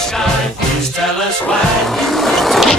sky. Please tell us why.